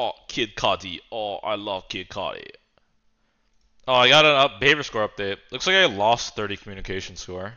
Oh, Kid Cudi. Oh, I love Kid Cudi. Oh, I got an up behavior score update. Looks like I lost 30 communication score.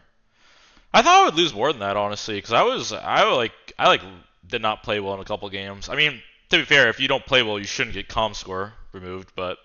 I thought I would lose more than that, honestly, because I was, I like, I like did not play well in a couple games. I mean, to be fair, if you don't play well, you shouldn't get com score removed, but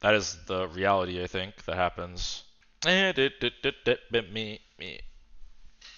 that is the reality, I think, that happens. Eh, me, me.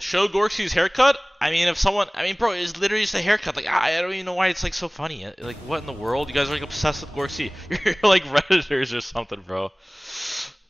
Show Gorgc's haircut? I mean, if someone, I mean, bro, it's literally just a haircut. Like, I I don't even know why it's like so funny. Like, what in the world? You guys are like obsessed with Gorgc. You're like redditors or something, bro.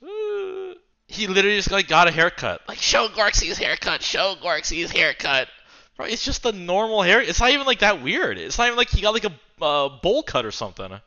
He literally just like got a haircut. Like, show Gorgc's haircut. Show Gorgc's haircut. Bro, it's just a normal hair. It's not even like that weird. It's not even like he got like a uh, bowl cut or something.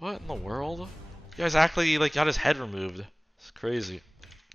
What in the world? You guys actually like got his head removed. It's crazy.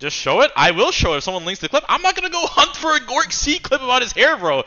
Just show it? I will show it if someone links the clip. I'm not gonna go hunt for a Gorgc clip about his hair, bro.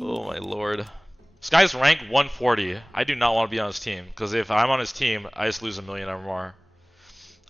Oh my lord. This guy's rank 140. I do not want to be on his team, because if I'm on his team, I just lose a million or more.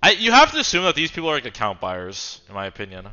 I, you have to assume that these people are like account buyers, in my opinion.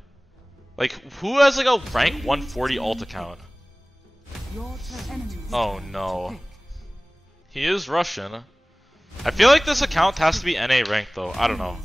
Like, who has like a rank 140 alt account? Oh no. He is Russian. I feel like this account has to be NA ranked though. I don't know.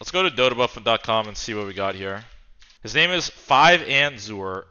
Let's go to dotabuff.com and see what we got here. His name is 5 and Zur.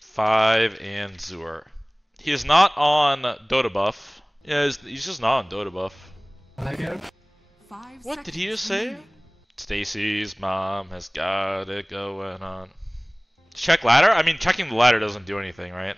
5 and Zur. He is not on Dotabuff. Yeah, he's, he's just not on Dotabuff. What did he just say? Stacy's mom has got it going on. Check ladder? I mean, checking the ladder doesn't do anything, right?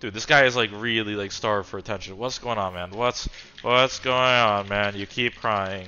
Dude, this guy is like really like starved for attention. What's going on, man? What's what's going on, man? You keep crying.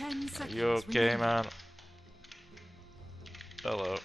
Are you okay, man? Hello.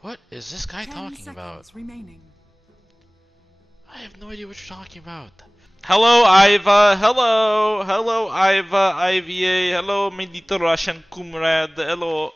What is this guy talking about? Remaining. I have no idea what you're talking about. Hello, Iva. Hello. Hello, Iva. IVA. Hello, my little Russian comrade. Hello.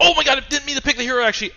Oh my god, I didn't mean to pick the hero, actually.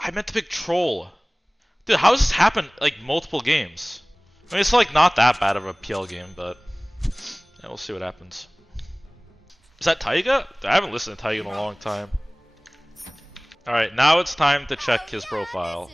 I meant to pick Troll. Dude, how does this happen, like, multiple games? I mean, it's, like, not that bad of a PL game, but... Yeah, we'll see what happens. Is that Tyga? I haven't listened to Tyga in a long time. Alright, now it's time to check his profile.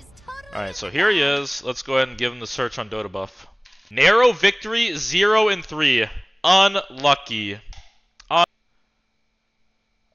Alright, so here he is. Let's go ahead and give him the search on Dotabuff. Narrow victory, 0 and 3. Unlucky. Un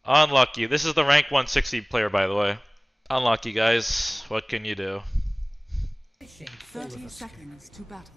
Unlucky. This is the rank 160 player, by the way. Unlucky, guys. What can you do? 30 seconds to battle.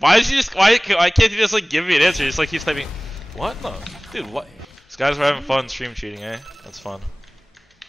Why is he just why, why can't he just like give me an answer? He's like he's typing What dude what These guys are having fun stream cheating, eh? That's fun.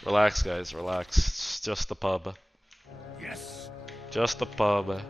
Relax guys, relax. It's just the pub. Yes. Just the pub.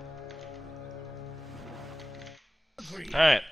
Alright.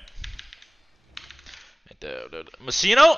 Machino?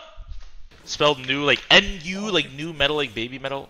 Spelled new like N-U, like new metal, like baby metal.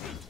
Hmm.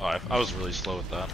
Oh, I, I, was really slow with that.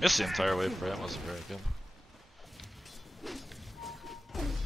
Missed the entire wave for. That wasn't very good.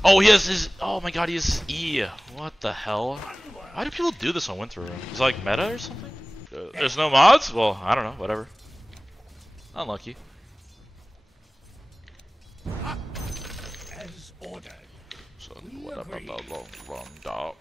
Oh, he has his. Oh my god, he has E. What the hell? Why do people do this on Winter Is it like meta or something? Uh, there's no mods? Well, I don't know. Whatever. Unlucky. So, what about the long run dog?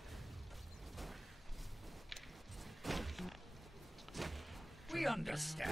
We understand.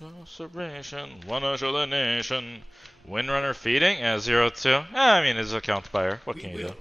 Incarceration, show the nation. Windrunner feeding at 0 2. Eh, I mean, it's a count buyer. What can you do?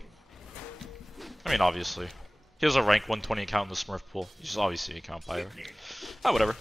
I mean, obviously. He has a rank 120 account in the Smurf pool. He's obviously a count buyer. Ah, whatever.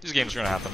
These games are gonna happen.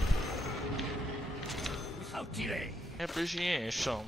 Appreciation.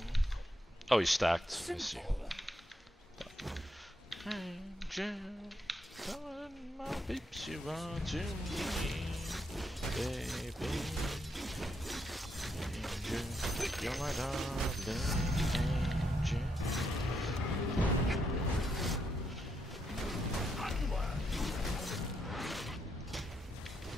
Oh, he's stacked. Let me see. My peeps, you run to me, baby. Angel, you're my darling angel.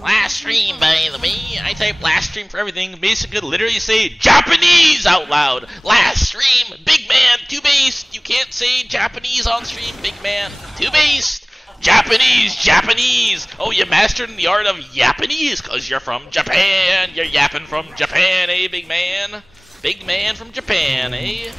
Last stream, by the way, I type last stream for everything. Basically, literally say Japanese out loud. Last stream, big man, two based. You can't say Japanese on stream, big man, two based. Japanese, Japanese. Oh, you mastered the art of Japanese because you're from Japan. You're yapping from Japan, eh, big man? Big man from Japan, eh?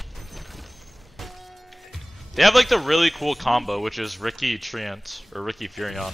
They have like the really cool combo, which is Riki Treant or Riki Furion.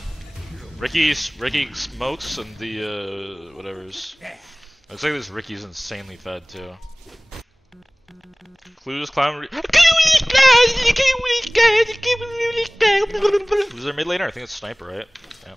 Riki's, Riki smokes and the uh whatever's. Looks like this Riki's insanely fed too. Clues clown. Who's their mid laner? I think it's sniper, right? Yeah.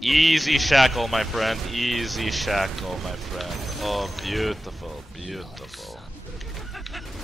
Easy shackle, my friend. Easy shackle, my friend. Oh, beautiful, beautiful.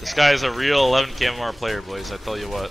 This guy is a real 11 KMR player, boys, I tell you what.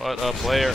What a player.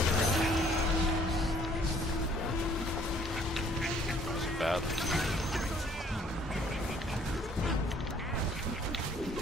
Bad.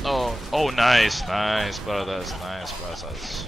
Oh, oh, nice, nice, bro. That's nice, bro. That's.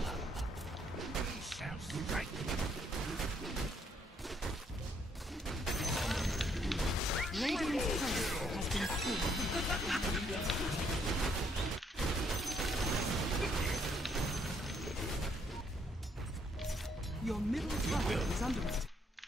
Your middle tower is under it.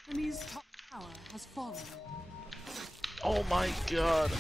Enemy's top tower has fallen. My god.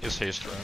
His haste rune.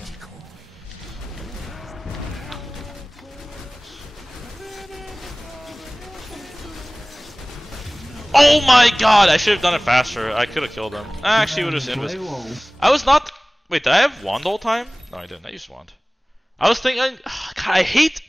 Oh my god, I should have done it faster. I could have killed him. Actually, would have invis. I was not. Wait, did I have wand all time? No, I didn't. I used wand. I was thinking. God, I hate.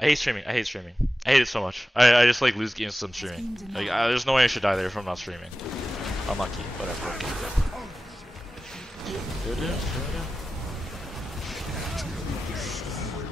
I hate streaming. I hate streaming. I hate it so much. I, I just like lose games from streaming. Like, I, there's no way I should die there if I'm not streaming. Unlucky. Whatever.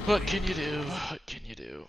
What can you do? What can you do?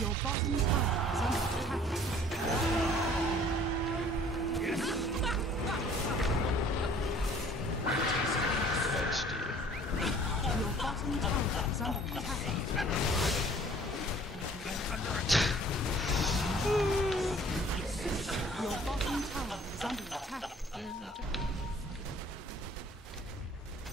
Your bottom tower is under Your bottom tower is under attack.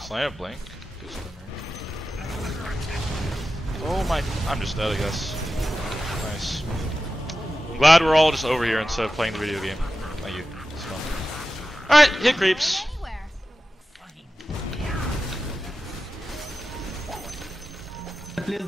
Slam blink. Oh my, I'm just dead I guess. Nice. I'm glad we're all just over here instead of playing the video game. Thank you. Alright, hit creeps. Please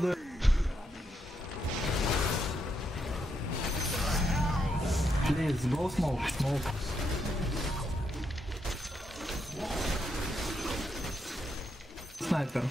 Please, go smoke, smoke. Sniper.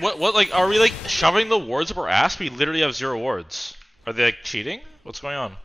What, what, like, are we, like, shoving the wards up our ass? We literally have zero wards. Are they, like, cheating? What's going on?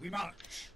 We march.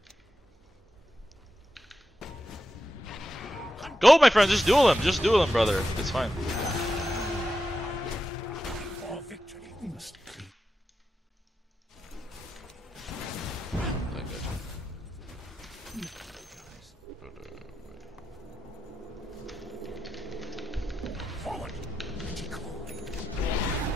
Go, my friend, just duel him. Just duel him, brother. It's fine.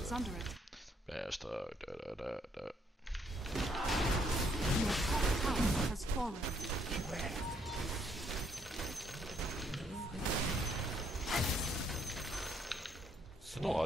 It's under it.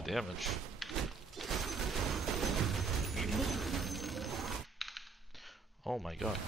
Of damage. Oh my god.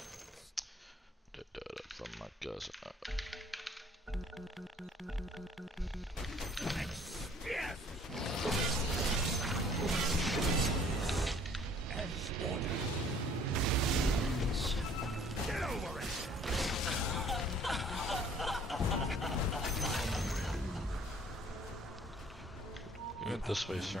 This way, sir.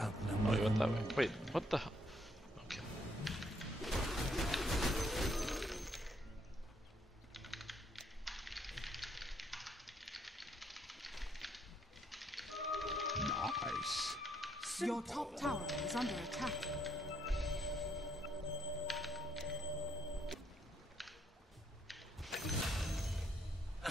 Oh, you went that way. Wait, what the hell?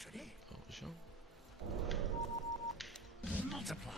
Oh, so? multiply.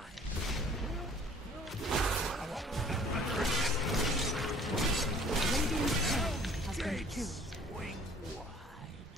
Radiant has been killed.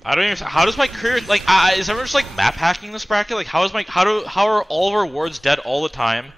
I don't even. How does my courier like? Uh, is everyone just like map hacking this bracket? Like, how is my how do how are all of our wards dead all the time?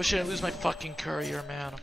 Wish I didn't lose my fucking courier, man.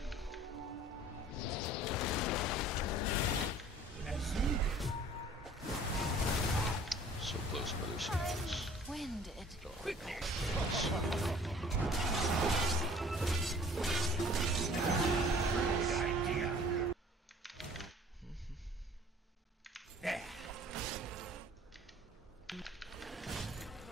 So close, but there's so close.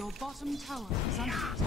Your bottom tower is under attack.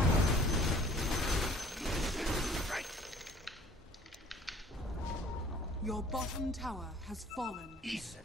Your bottom tower has fallen. Easily.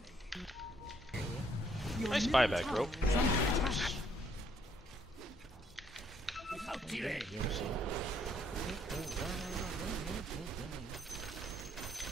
Your Nice buyback, tower bro. is under. Without delay.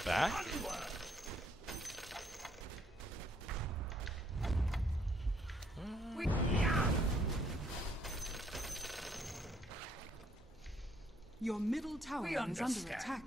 Back? Your middle tower We is under understand. attack.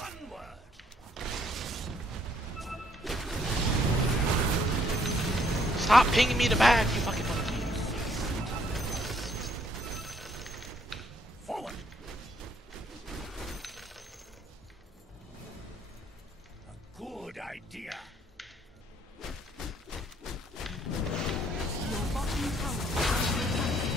Onward. Stop pinging me to back, you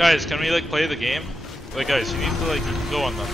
Guys, can we like play the game? Like, guys, you need to like go on them.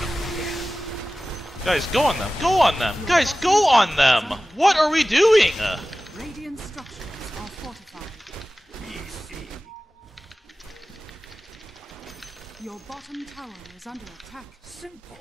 Guys, go on them. Go on them. Guys, go on them. What are we doing? Radiant structures are fortified. Your bottom tower is under attack. Simple.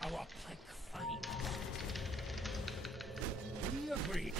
Our plank finds. We agree.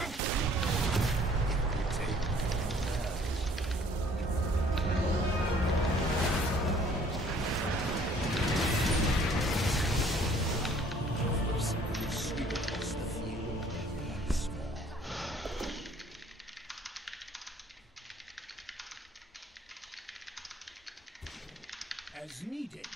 As needed.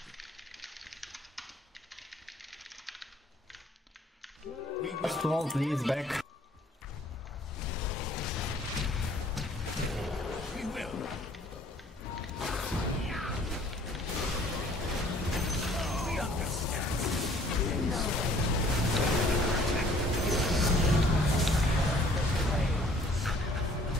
Please, back.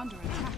Under attack.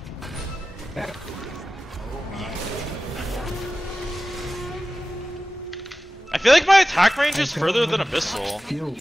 I feel like my attack range is further than Abyssal. You.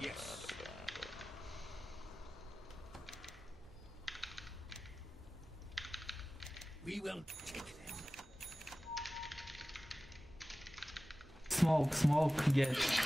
Yes. We will take them. Smoke, smoke, yes.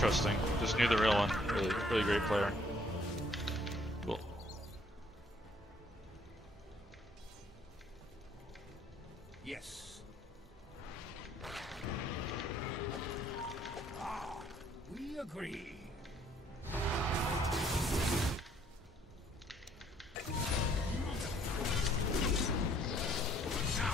Interesting. Just knew the real one. Really, really great player.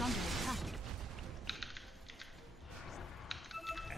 Is under attack.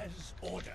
As ordered.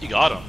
You got him.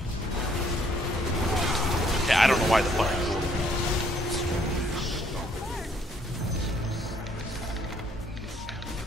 Yeah, I don't know why the fuck.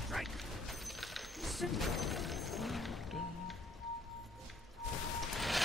Strike.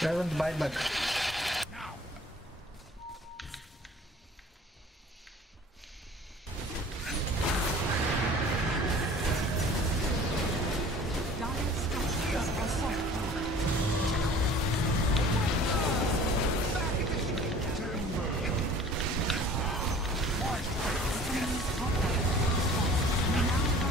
Present buyback.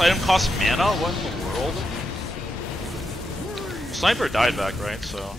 This item costs mana? What in the world? Sniper died back, right? So.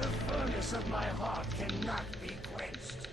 The furnace of my heart cannot be quenched.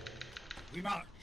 We march.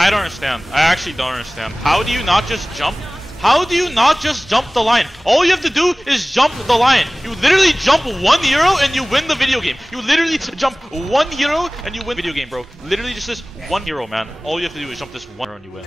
I don't understand. I actually don't understand. How do you not just jump? How do you not just jump the line? All you have to do is jump the line. You literally jump one hero and you win the video game. You literally jump one hero and you win the video game, bro. Literally just this one hero, man. All you have to do is jump this one hero and you win.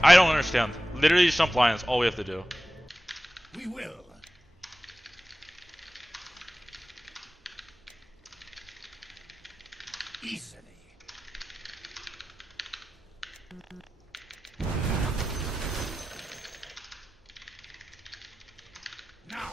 I don't understand. Literally jump lines. All we have to do. We will. Easily. Now.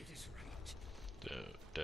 It is right. You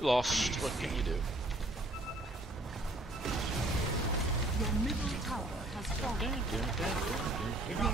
lost. What can you do? Your middle tower has fallen. Your middle barracks are under attack. Your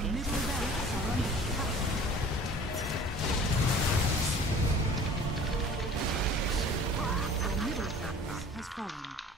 middle barracks has fallen.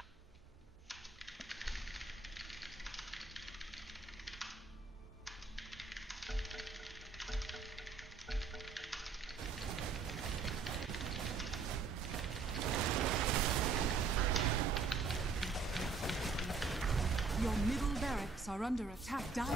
Your middle barracks are under attack. Dire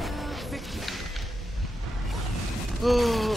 victory. Uh,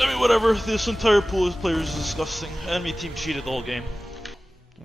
I mean, whatever. This entire pool of players is disgusting. Enemy team cheated the whole game.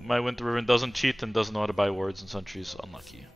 My Winter Ribbon doesn't cheat and doesn't know how to buy wards and sentries. Unlucky.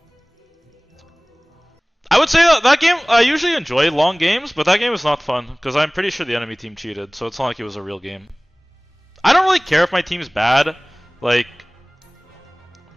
I would say that, that game, I usually enjoy long games, but that game was not fun, because I'm pretty sure the enemy team cheated, so it's not like it was a real game. I don't really care if my team's bad, like...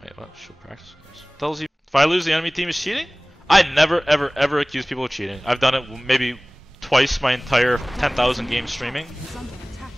Wait, what? Should practice? Tells you if I lose the enemy team is cheating? I never, ever, ever accuse people of cheating. I've done it maybe twice my entire 10,000 game streaming. Is under attack.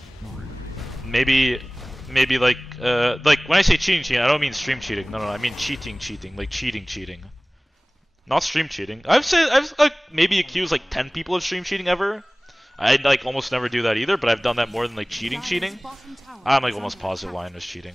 Maybe, maybe like, uh, like when I say cheating, cheating, I don't mean stream cheating. No, no, I mean cheating, cheating, like cheating, cheating. Not stream cheating. I've said I've like maybe accused like 10 people of stream cheating ever. I like almost never do that either, but I've done that more than like cheating, cheating. I'm like almost positive. Lion was cheating.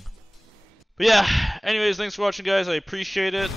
But yeah, anyways, thanks for watching, guys. I appreciate it.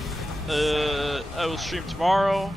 Uh, I will stream tomorrow.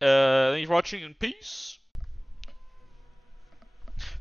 Uh, thank you for watching, and peace.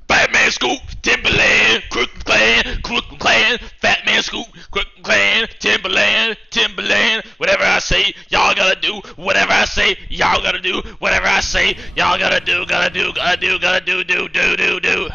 Fat Man Scoop, Timbaland, Crook Clan, Crook Clan, Fat Man Scoop, Crook Clan, Timbaland, Timbaland, whatever I say, y'all gotta do, whatever I say, y'all gotta do, whatever I say, y'all gotta do, gotta do, gotta do, gotta do, do, do, do, do.